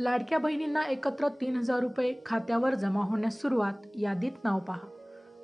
लाडक्या बहिणींना एकत्र तीन हजार रुपये खात्यावर जमा होण्यास सुरुवात यादीत नाव पहा.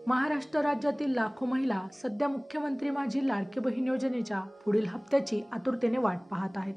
महाराष्ट्र राज्यातील लाखो महिला सध्या मुख्यमंत्री माझी लाडकी बहीण योजनेच्या पुढील हप्त्याची आतुरतेने वाट पाहत आहेत.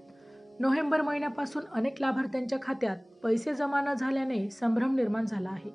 नोव्हेंबर महिन्यापासून अनेक लाभार्थ्यांच्या खात्यात पैसे जमा न झाल्याने संभ्रम निर्माण झाला आहे.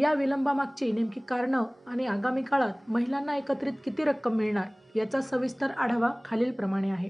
या विलंबामागची नेमकी कारणं आणि आगामी काळात महिलांना एकत्रित किती रक्कम मिळणार याचा सविस्तर आढावा खालीलप्रमाणे आहे.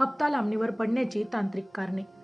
हप्ता लांबणीवर पडण्याची तांत्रिक कारणे.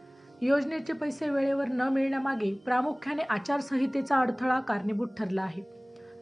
योजनेचे पैसे वेळेवर न मिळण्यामागे प्रामुख्याने आचारसंहितेचा अडथळा कारणीभूत ठरला आहे.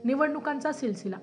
निवडणुकांचा सिलसिला.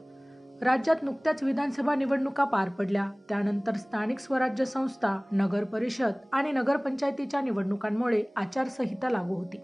राज्यात नुकत्याच विधानसभा निवडणुका पार पडल्या. त्यानंतर स्थानिक स्वराज्य संस्था नगर परिषद आणि नगरपंचायतीच्या निवडणुकांमुळे आचारसंहिता लागू होती.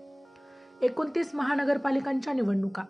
एकोणतीस महानगरपालिकांच्या निवडणुका.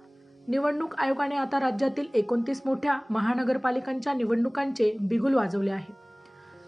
निवडणूक आयोगाने आता राज्यातील एकोणतीस मोठ्या महानगरपालिकांच्या निवडणुकांचे बिगुल वाजवले आहे.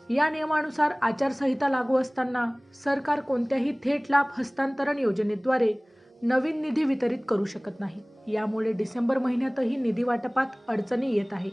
या नियमानुसार आचारसंहिता लागू असताना सरकार कोणत्याही थेट लाभ हस्तांतरण योजनेद्वारे नवीन निधी वितरित करू शकत नाही. यामुळे डिसेंबर महिन्यातही निधी वाटपात अडचणी येत आहे.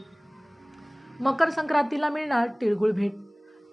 मकर संक्रांतीला मिळणार तिळगुळ भेट.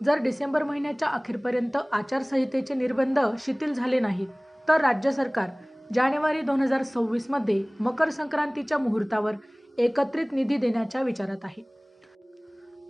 जर डिसेंबर महिन्याच्या अखेरपर्यंत आचारसंहितेचे निर्बंध शिथिल झाले नाहीत तर राज्य सरकार जानेवारी दोन हजार सव्वीसमध्ये मकर संक्रांतीच्या मुहूर्तावर एकत्रित निधी देण्याच्या विचारात आहे.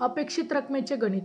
अपेक्षित रकमेचे गणित.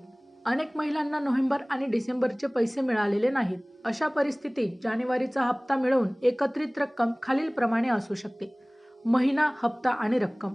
अनेक महिलांना नोव्हेंबर आणि डिसेंबरचे पैसे मिळालेले नाहीत. अशा परिस्थितीत जानेवारीचा हप्ता मिळवून एकत्रित रक्कम खालीलप्रमाणे असू शकते. महिना हप्ता आणि रक्कम.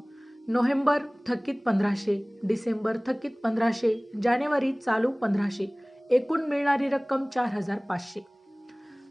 नोव्हेंबर थकीत पंधराशे डिसेंबर थकीत पंधराशे जानेवारी चालू पंधराशे. एकूण मिळणारी रक्कम चार हजार पाचशे.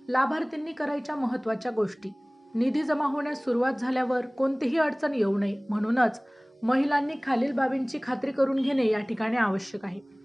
लाभार्थींनी करायच्या महत्त्वाच्या गोष्टी. निधी जमा होण्यास सुरुवात झाल्यावर कोणतीही अडचण येऊ नये म्हणूनच महिलांनी खालील बाबींची खात्री करून घेणे या ठिकाणी आवश्यक आहे.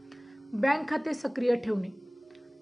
बँक खाते सक्रिय ठेवणे.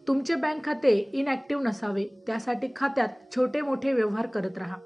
तुमचे बँक खाते इनॲक्टिव्ह नसावे त्यासाठी खात्यात छोटे मोठे व्यवहार करत राहा.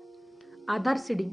आधार सीडिंग.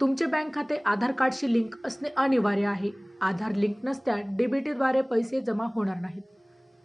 तुमचे बँक खाते आधार कार्डशी लिंक असणे अनिवार्य आहे. आधार लिंक नसत्या डीबीटीद्वारे पैसे जमा होणार नाहीत.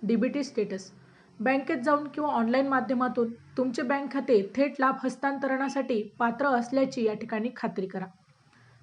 DBT status. बँकेत जाऊन किंवा ऑनलाईन माध्यमातून तुमचे बँक खाते थेट लाभ हस्तांतरणासाठी पात्र असल्याची या ठिकाणी खात्री करा.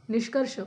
निष्कर्ष.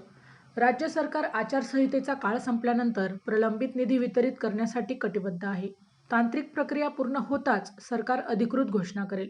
राज्य सरकार आचारसंहितेचा काळ संपल्यानंतर प्रलंबित निधी वितरित करण्यासाठी कटिबद्ध आहे. तांत्रिक प्रक्रिया पूर्ण होताच सरकार अधिकृत घोषणा करेल.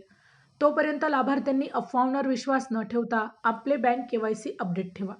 तोपर्यंत लाभार्थ्यांनी अफवांवर विश्वास न ठेवता आपले bank K Y C update ठेवा.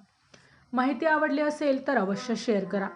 माहिती आवडली असेल तर अवश्य शेअर करा.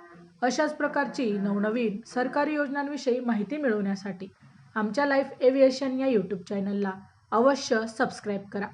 अशाच प्रकारची नवनवीन सरकारी योजनांविषयी माहिती मिळवण्यासाठी आमच्या लाईफ एव्हिएशन या यूट्यूब चॅनलला अवश्य सबस्क्राईब करा.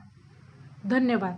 धन्यवाद.